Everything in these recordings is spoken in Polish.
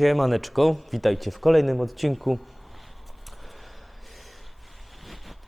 Siemaneczko, witajcie w kolejnym odcinku.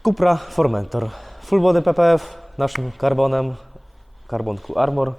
Cupra Formentor. Full Body PPF naszym karbonem, karbonku Armor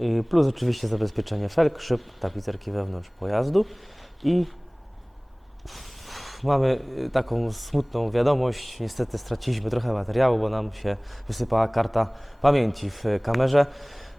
y, plus oczywiście zabezpieczenie felg, szyb, tapicerki wewnątrz pojazdu. I mamy y, taką smutną wiadomość, niestety straciliśmy trochę materiału, bo nam się wysypała karta pamięci w kamerze.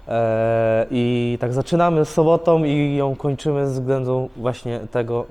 E, I tak zaczynamy z sobotą i ją kończymy ze względu właśnie tego,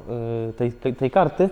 y, tej, tej, tej karty.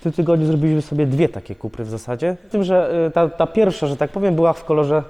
W tym tygodniu zrobiliśmy sobie dwie takie kupry w zasadzie. Z tym, że y, ta, ta pierwsza, że tak powiem, była w kolorze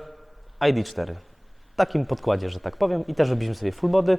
ID4. Takim podkładzie, że tak powiem. I też robiliśmy sobie full body.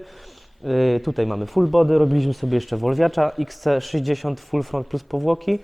Tutaj mamy full body, robiliśmy sobie jeszcze Wolwiacza XC60 full front plus powłoki.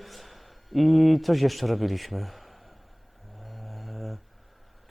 I coś jeszcze robiliśmy.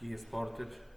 Kia Sportage.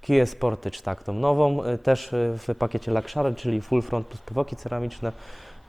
Kia Sportage, tak, tą nową, y, też y, w pakiecie Luxury, czyli full front plus powłoki ceramiczne.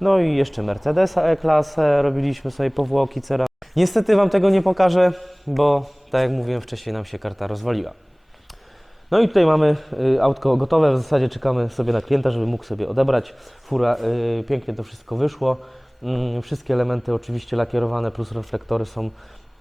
No i jeszcze Mercedesa E-klasę, robiliśmy sobie powłoki ceramiczne. Niestety Wam tego nie pokażę, bo tak jak mówiłem wcześniej, nam się karta rozwaliła. No i tutaj mamy y, autko gotowe, w zasadzie czekamy sobie na klienta, żeby mógł sobie odebrać. Fura, pięknie to wszystko wyszło. Mm, Wszystkie elementy oczywiście lakierowane, plus reflektory są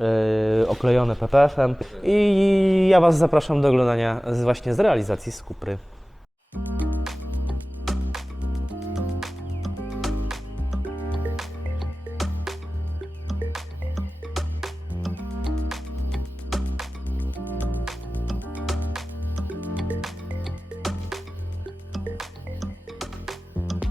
y, oklejone PPF-em. I ja Was zapraszam do oglądania z, właśnie z realizacji z.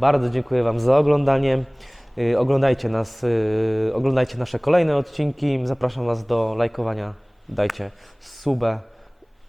Bardzo dziękuję Wam za oglądanie. Y, Oglądajcie nas, y, oglądajcie nasze kolejne odcinki. Zapraszam Was do lajkowania. Dajcie subę,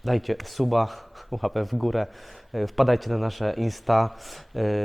dajcie suba, łapę w górę. Y, Wpadajcie na nasze Insta,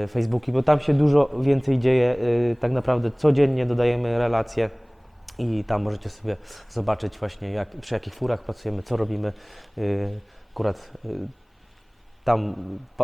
Facebooki, bo tam się dużo więcej dzieje. Tak naprawdę codziennie dodajemy relacje i tam możecie sobie zobaczyć właśnie jak, przy jakich furach pracujemy, co robimy. Akurat tam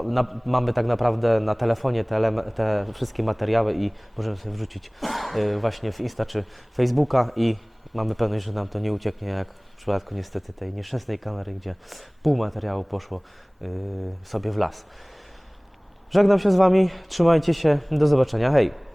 na, mamy tak naprawdę na telefonie te, te wszystkie materiały i możemy sobie wrzucić y, właśnie w Insta czy Facebooka i mamy pewność, że nam to nie ucieknie jak w przypadku niestety tej nieszczęsnej kamery, gdzie pół materiału poszło y, sobie w las. Żegnam się z Wami, trzymajcie się, do zobaczenia, hej!